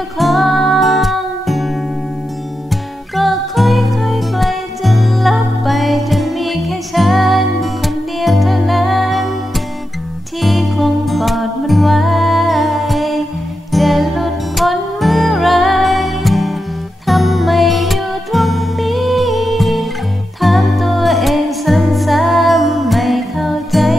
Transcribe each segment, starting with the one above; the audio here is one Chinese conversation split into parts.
夜空。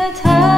the time.